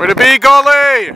Way to be, goalie!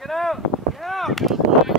Get out! Get out!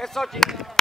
É só dinheiro.